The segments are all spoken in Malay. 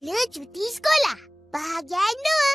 Le cuti sekolah. Bahagian dua.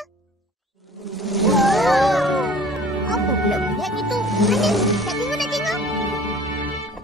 Apa pula budak ni tu? Mana? Nak tengok, nak tengok.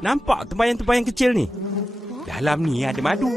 Nampak tempayan-tempayan kecil ni? Dalam ni ada madu.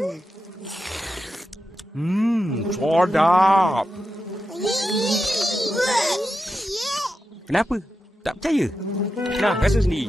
Hmm, sedap. Kenapa? Tak percaya? Nah, rasa sendiri.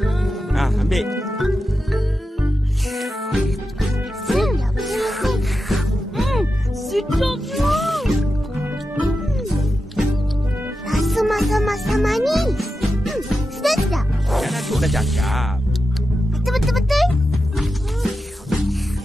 Ha, ambil. Dah cakap. Betul-betul-betul.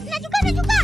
Nak juga, nak juga.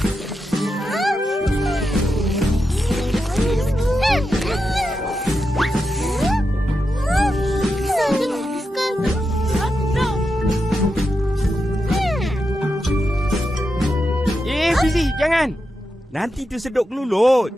Eh, Fizi, jangan. Nanti terseduk mulut.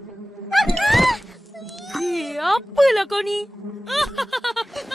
Eh, apalah kau ni?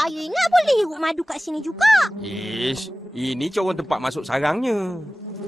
Saya ingat boleh hirup madu kat sini juga. Ish, ini corong tempat masuk sarangnya.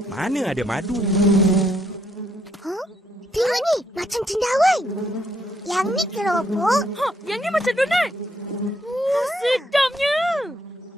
Mana ada madu? Huh? Tengok ni, macam cendawan. Yang ni keropok. Ha, yang ni macam donat. Oh, sedapnya.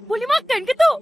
Boleh makan ke tu?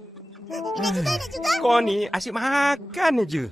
Nak juga, nak juga. Kau ni asyik makan aja.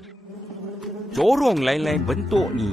Corong lain-lain bentuk ni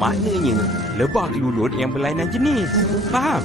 maknanya lebah lulut yang berlainan jenis. Faham?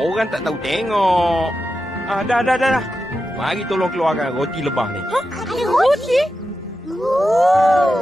Orang tak tahu tengok. Ah, dah, dah, dah, dah. Mari tolong keluarkan roti lebah ni. Ada roti. Oh.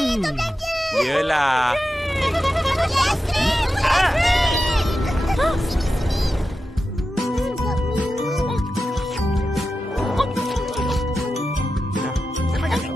Atuk belanja. Yelah.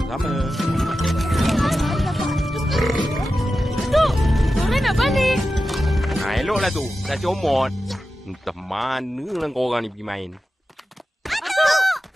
Sama. Atuk, korang nak balik. Ha, eloklah tu. Dah comot. Entah mana lah korang ni pergi main.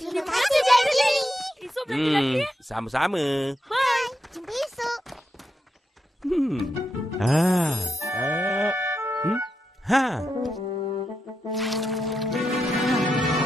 Terima kasih belanja. Esok belanja lagi. Hmm, eh. sama-sama. Hmm. Ah. Ah. Hmm? Ha.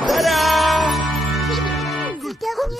Tada!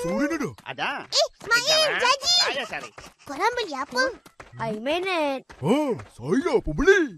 Sore dah dah. Ada. Eh, Ismail, jadi. Saya cari. Korang beli apa? Air menet. Ha, saya pun beli.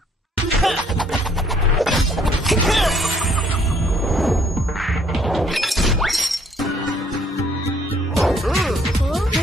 Ah,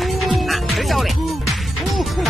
Aku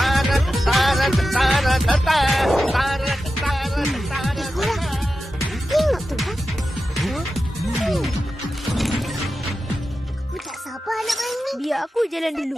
tak sabar nak main ni. Biar aku jalan dulu.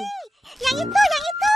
Yang itu, yang itu.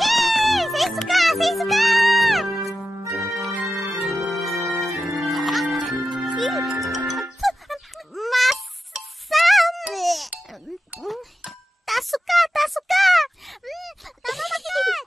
Yeay, saya suka, saya suka. Masam. Suka. Hmm, Tak makan.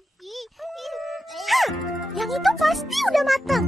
Ah, Yang itu pasti udah matang.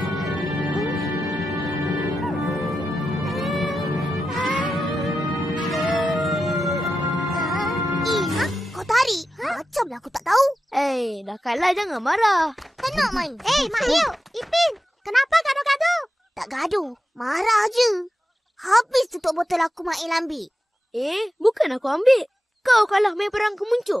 Macamlah aku tak tahu. Eh, dah kalah jangan marah. Tak nak main. Eh, Mahil, Ipin. Kenapa gaduh-gaduh? Tak gaduh. Marah je. Habis tutup botol aku Mail ambil. Eh, bukan aku ambil. Kau kalah main perang kemuncuk.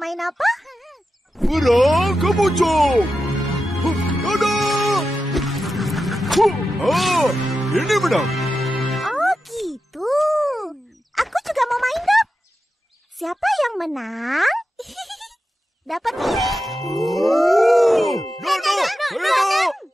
Main apa? Perang kemuncung. Huh, Dadah. Huh, ha. Ini menang. Oh, gitu. Aku juga mau main dong. Siapa yang menang? Dapat. Oh, no, no, saya nak. Tiga.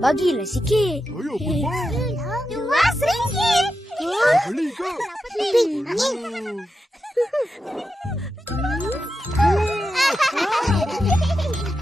Bagilah sikit. Dua seringgit. Beli ke? Ipin, ni.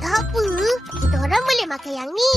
Tak apa. Kita orang boleh makan yang ni.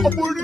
Apa ni?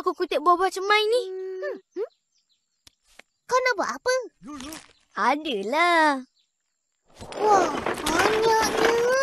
Aku kutip buah-buah cemai ni? Kau nak buat apa? Adalah. Wah, banyaknya.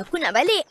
aku nak balik.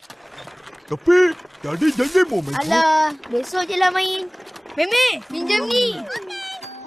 Tapi, tadi janji mau main. Alah, besok je lah main. Meme, pinjam ni.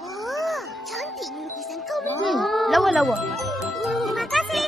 Wah, cantik ni lukisan kau, Mimi. Hmm, lawa-lawa. Terima kasih.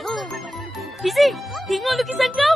Fizi, tengok lukisan kau.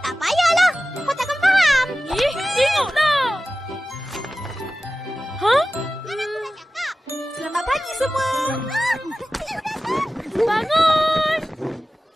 Tak payahlah. Kau takkan faham. Eh, tengoklah. Pagi semua. Bangun.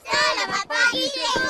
Selamat pagi, cikgu.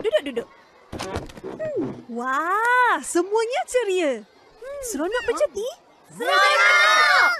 Duduk, duduk. Hmm. Wah, semuanya ceria. Hmm, seronok bercuti? Seronok.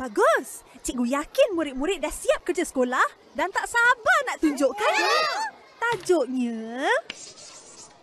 Bagus. Cikgu yakin murid-murid dah siap kerja sekolah dan tak sabar nak tunjukkan. Tajuknya,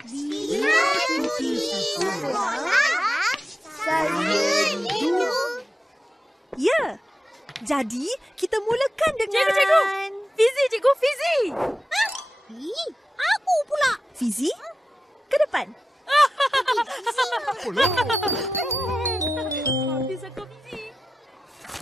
Bila cuti sekolah, saya rindu. ya. Jadi, kita mulakan dengan... Cikgu, cikgu. Fizi, cikgu Fizi. Ih, aku pula. Fizi, ke depan. Apalah. Habis aku Fizi.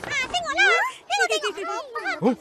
Ah, tengoklah. Tengok, tengok. Faham, Oh.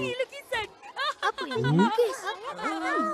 Ni lukisan. Apa yang dilukis? Faham.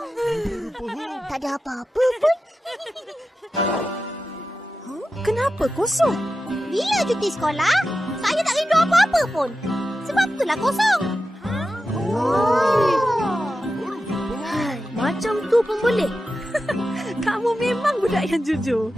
Tak ada apa-apa pun. Kenapa kosong? Bila cuti sekolah, saya tak rindu apa-apa pun. Sebab itulah kosong. Oh. Macam tu pun boleh. Kamu memang budak yang jujur.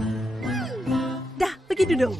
Dah, pergi duduk.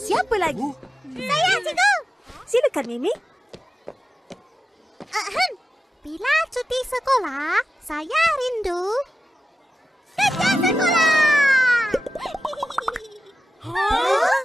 Siapa lagi? Saya, cikgu. Silakan, Mimi. Ahem. Bila cuti sekolah, saya rindu kerja sekolah. Huh?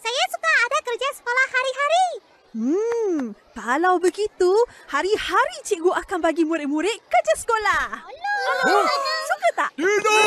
Saya suka ada kerja sekolah hari-hari. Hmm, kalau begitu, hari-hari cikgu akan bagi murid-murid kerja sekolah. Oh. Suka tak? Tidak!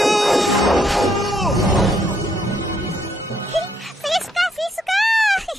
Saya suka, saya suka.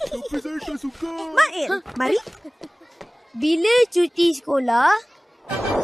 Tapi saya tak suka. Mail, mari. Bila cuti sekolah,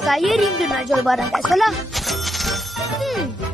saya rindu nak jual barang kat sekolah. Saya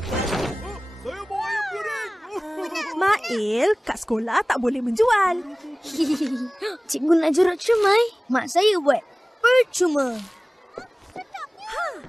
Ismail, kat sekolah tak boleh menjual. Cikgu nak jorok cermai. Mak saya buat. Percuma.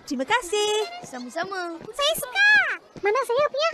Terima kasih. Sama-sama. Saya suka. Mana saya punya?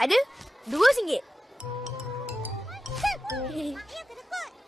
Ada? Dua singgit.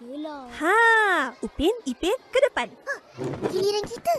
Yelah. Ha, Upin, Ipin, ke depan. Giliran kita.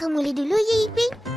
Kau mula dulu ya, Ipin.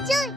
Terkejut.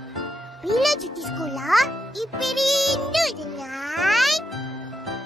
Bila cuti sekolah, Ipin rindu dengan...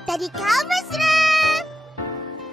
Tadika mesra.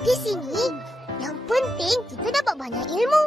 Di sini, yang penting kita dapat banyak ilmu.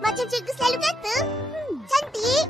Macam cikgu selalu kata, hmm, cantik.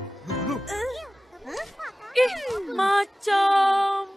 Eh, macam...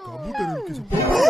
Kamu nak kisah apa?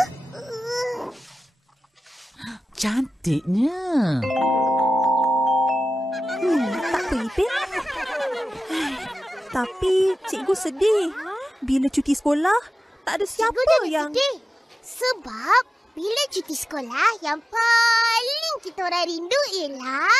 Cantiknya. Hmm, tak apa, Ipin. Tapi cikgu sedih. Bila cuti sekolah, tak ada siapa Cikgu yang... sedih. Sebab bila cuti sekolah yang paling kita orang rindu ialah...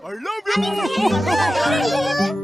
I love you.